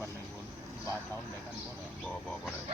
วันหนึ่งคนบาท่าได็กกันก็ได้บ่บ่บ่เลย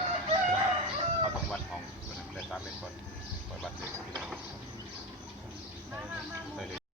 เขาต้องวัดของเป็นได้ตามเป็นคนบัดเด็กไปเลย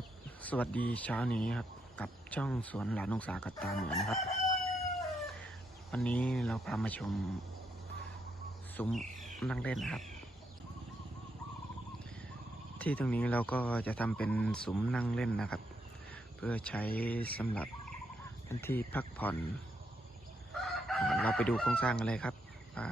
ครับ สวัสดีเช้านี้ครับ กับช่องสวนหลานองศากับตาเหมือนนะครับ วันนี้เราพามาชมซุ้มนั่งเล่นนะครับ ที่ตรงนี้เราก็จะทำเป็นซุ้มนั่งเล่นนะครับ เพื่อใช้สำหรับเป็นที่พักผ่อน เราไปดูโครงสร้างกันเลยครับว่า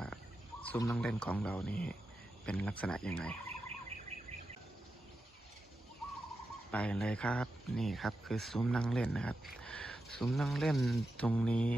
ซุ้มนั่งเล่นของเรานี่เป็นลักษณะยังไง ไปเลยครับ นี่ครับคือซุ้มนั่งเล่นนะครับ ซุ้มนั่งเล่นตรงนี้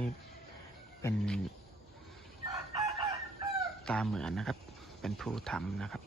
เป็นตาเหมือนนะครับ เป็นผู้ทำนะครับ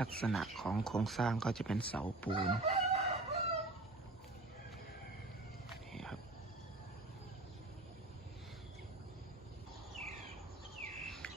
ลักษณะของโครงสร้างก็จะเป็นเสาปูน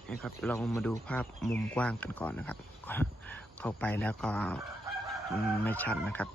นี่ครับเรามาดูภาพมุมกว้างกันก่อนนะครับ เข้าไปแล้วก็ ไม่ชัดนะครับ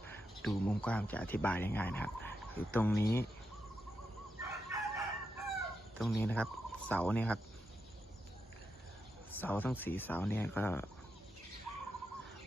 ดูมุมกว้างจะอธิบายง่ายนะครับ คือตรงนี้ ตรงนี้นะครับ เสาเนี่ยครับ เสาทั้งสีเสาเนี่ยก็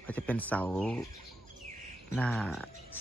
ก็จะเป็นเสาหน้า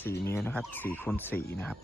สี่นิ้วนะครับสี่คูณสี่นะครับ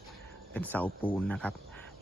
เป็นเสาปูนนะครับ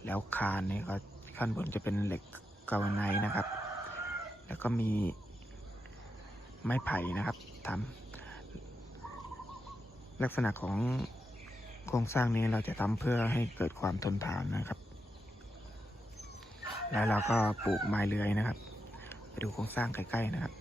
แล้วคานเนี่ยก็ขั้นบนจะเป็นเหล็กกาวไนนะครับ แล้วก็มีไม้ไผ่นะครับทำ ลักษณะของโครงสร้างนี้เราจะทำเพื่อให้เกิดความทนทานนะครับ แล้วเราก็ปลูกไม้เลื้อยนะครับ ไปดูโครงสร้างใกล้ๆนะครับ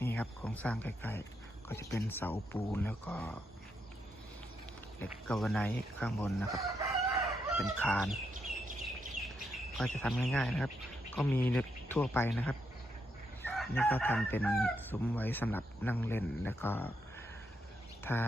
นี่ครับโครงสร้างใกล้ๆก็จะเป็นเสาปูนแล้วก็เหล็กกาวไนข้างบนนะครับ เป็นคาน ก็จะทำง่ายๆนะครับ ก็มีทั่วไปนะครับ นี่ก็ทำเป็นซุ้มไว้สำหรับนั่งเล่น แล้วก็ถ้า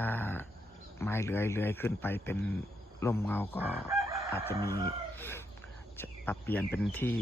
ไม้เลื้อยเลื้อยขึ้นไปเป็นร่มเงาก็อาจจะมีปรับเปลี่ยนเป็นที่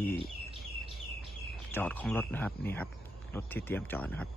จอดของรถนะครับนี่ครับ รถที่เตรียมจอดนะครับ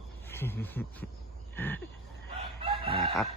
นี่ครับ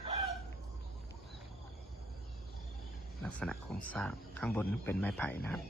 ลักษณะโครงสร้างข้างบนเป็นไม้ไผ่นะครับ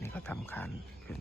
นี่ก็ทำคานขึ้น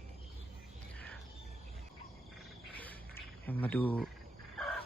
มาดู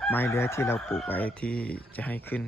ไม้เลื้อยที่เราปลูกไว้ที่จะให้ขึ้น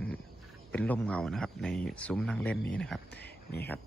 เป็นร่มเงานะครับ ในซุ้มนั่งเล่นนี้นะครับ นี่ครับ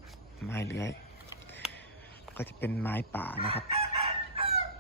ไม้เลื้อย ก็จะเป็นไม้ป่านะครับ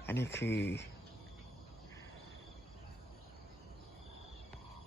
อันนี้คือ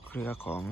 เครือของ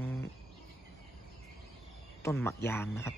ต้นหมักยางนะครับ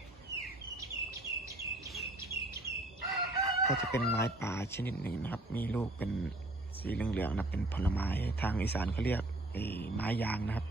ก็จะเป็นไม้ป่าชนิดหนึ่งนะครับ มีลูกเป็น สีเหลืองๆนะเป็นผลไม้ทางอีสานเขาเรียกไอ้ไม้ยางนะครับ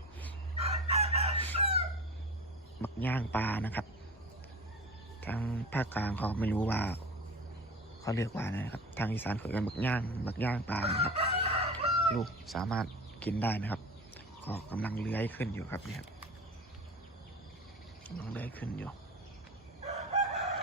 บักย่างปลานะครับทางภาคกลางเขาไม่รู้ว่าเขาเรียกว่าอะไรนะครับ ทางอีสานเขาเรียกบักย่างบักย่างปลานะครับ ลูกสามารถกินได้นะครับก็กำลังเลื้อยขึ้นอยู่ครับเนี่ยกำลังเลื้อยขึ้นอยู่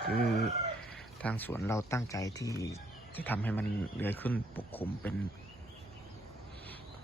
คือทางสวนเราตั้งใจที่ จะทำให้มันเลื้อยขึ้นปกคลุมเป็น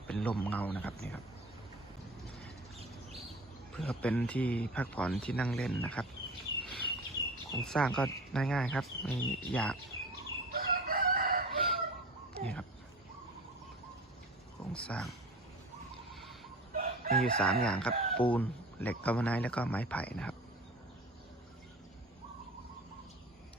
เป็นลมเงานะครับนี่ครับ เพื่อเป็นที่พักผ่อนที่นั่งเล่นนะครับโครงสร้างก็ง่ายๆครับไม่อยากนี่ครับโครงสร้างมีอยู่สามอย่างครับ ปูนเหล็กกาวไนแล้วก็ไม้ไผ่นะครับ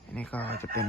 อันนี้ก็จะเป็น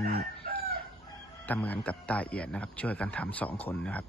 ตาเหมือนกับตาเอียดนะครับ ช่วยกันทำสองคนนะครับ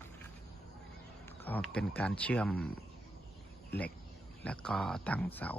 ก็เป็นการเชื่อมเหล็กแล้วก็ตั้งเสา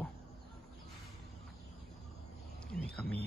อันนี้ก็มี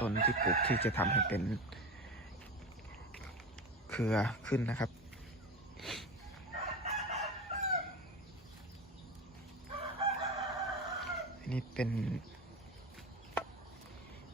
ต้นที่ปลูกที่จะทำให้เป็นเครือขึ้นนะครับอันนี้เป็น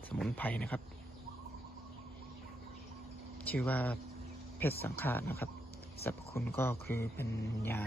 สมุนไพรนะครับ ชื่อว่าเพชรสังฆานะครับสรรพคุณก็คือเป็นยา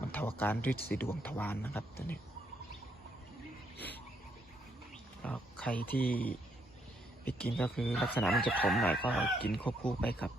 บรรเทาอาการฤทธิ์สีดวงทวารนะครับตัวนี้ใครที่ไปกินก็คือลักษณะมันจะขมหน่อยก็กินควบคู่ไปกับ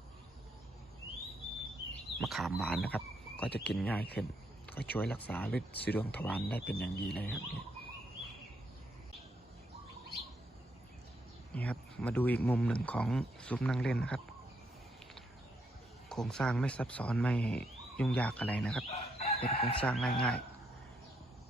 มะขามหวานนะครับ ก็จะกินง่ายขึ้น ก็ช่วยรักษาฤทธิ์สีดวงทวารได้เป็นอย่างดีเลยครับ นี่ยนี่ครับ มาดูอีกมุมหนึ่งของซุ้มนั่งเล่นนะครับ โครงสร้างไม่ซับซ้อนไม่ยุ่งยากอะไรนะครับ เป็นโครงสร้างง่าย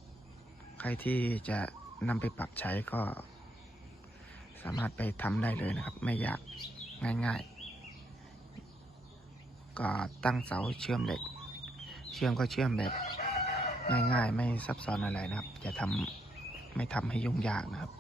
ๆ ใครที่จะนำไปปรับใช้ก็ สามารถไปทำได้เลยนะครับ ไม่ยากง่ายๆ ก็ตั้งเสาเชื่อมเหล็ก เชื่อมก็เชื่อมแบบง่ายๆ ไม่ซับซ้อนอะไรนะครับ จะทำไม่ทำให้ยุ่งยากนะครับ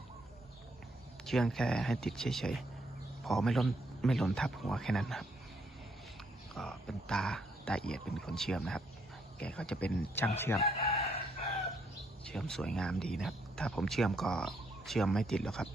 เชื่อมแค่ให้ติดเฉยๆ พอไม่ล้นไม่หล่นทับหัวแค่นั้นนะครับ ก็เป็นตาตาเอียดเป็นคนเชื่อมนะครับ แกก็จะเป็นช่างเชื่อม เชื่อมสวยงามดีนะครับ ถ้าผมเชื่อมก็เชื่อมไม่ติดหรอกครับ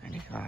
อันนี้ก็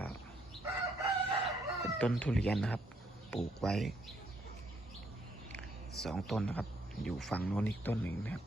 เป็นต้นทุเรียนนะครับ ปลูกไว้สองต้นนะครับ อยู่ฝั่งโน้นอีกต้นหนึ่งนะครับ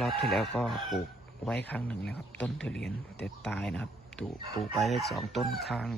รอบที่แล้วก็ปลูกไว้ครั้งหนึ่งนะครับ ต้นทุเรียนแต่ตายนะครับปลูกปลูกไปได้สองต้นข้าง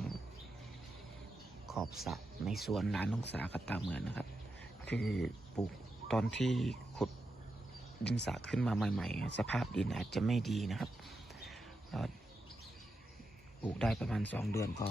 ขอบสระในสวนร้านนงสากตาเหมือนนะครับ คือปลูกตอนที่ขุดดินสระขึ้นมาใหม่ๆ สภาพดินอาจจะไม่ดีนะครับปลูกได้ประมาณสองเดือนก็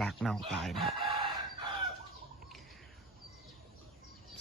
รากเน่าตายนะครับ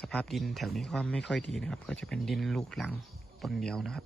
สภาพดินแถวนี้ก็ไม่ค่อยดีนะครับ ก็จะเป็นดินลูกหลัง ปนเดียวนะครับ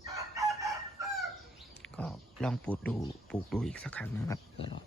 ก็ลองปลูกดูปลูกดูอีกสักครั้งนะครับเพื่อเรา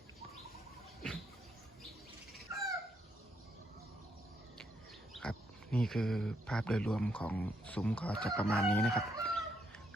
ครับ นี่คือภาพโดยรวมของซุ้มก็จะประมาณนี้นะครับ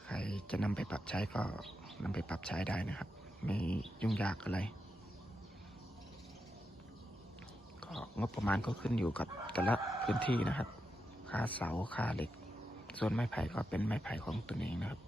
ใครจะนำไปปรับใช้ก็นำไปปรับใช้ได้นะครับ ไม่ยุ่งยากอะไรก็งบประมาณก็ขึ้นอยู่กับแต่ละพื้นที่นะครับ ค่าเสาค่าเหล็ก ส่วนไม้ไผ่ก็เป็นไม้ไผ่ของตนเองนะครับ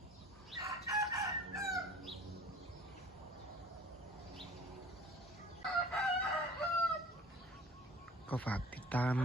ก็ฝากติดตาม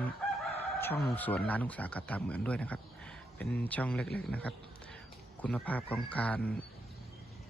ช่องสวนร้านอุตสาหกรรมตามเหมือนด้วยนะครับ เป็นช่องเล็กๆนะครับ คุณภาพของการ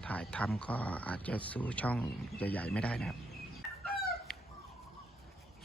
ถ่ายทำก็อาจจะสู้ช่องใหญ่ ๆ ไม่ได้นะครับ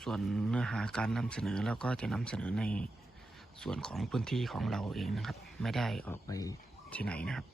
ส่วนเนื้อหาการนำเสนอเราก็จะนำเสนอใน ส่วนของพื้นที่ของเราเองนะครับ ไม่ได้ออกไปที่ไหนนะครับ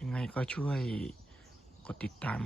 ยังไงก็ช่วยกดติดตาม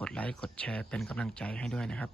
กดไลค์ กดแชร์เป็นกำลังใจให้ด้วยนะครับ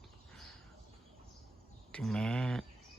ถึงแม้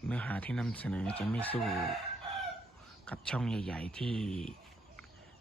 เนื้อหาที่นำเสนอจะไม่สู้กับช่องใหญ่ ๆ ที่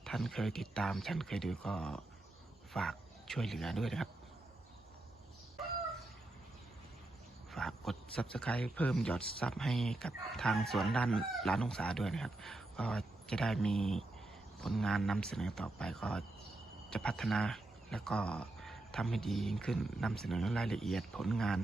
ท่านเคยติดตามท่านเคยดูก็ฝากช่วยเหลือด้วยนะครับ ฝากกด subscribe เพิ่มยอดซับให้กับทางสวนด้านร้านองศาด้วยนะครับ ก็จะได้มีผลงานนำเสนอต่อไปก็จะพัฒนาแล้วก็ทำให้ดียิ่งขึ้นนำเสนอรายละเอียดผลงาน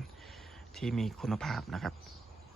ที่มีคุณภาพนะครับ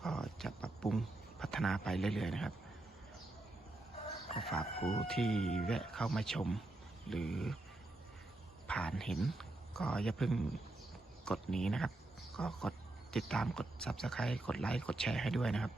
ก็จะปรับปรุงพัฒนาไปเรื่อยๆนะครับก็ฝากผู้ที่แวะเข้ามาชม หรือผ่านเห็น ก็อย่าเพิ่งกดหนีนะครับ ก็กด ติดตามกด subscribe กดไลค์กดแชร์ให้ด้วยนะครับ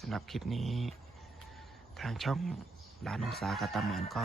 สำหรับคลิปนี้ ทางช่องร้านองศากระตาหมือนก็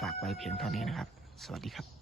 ฝากไว้เพียงเท่านี้นะครับ สวัสดีครับ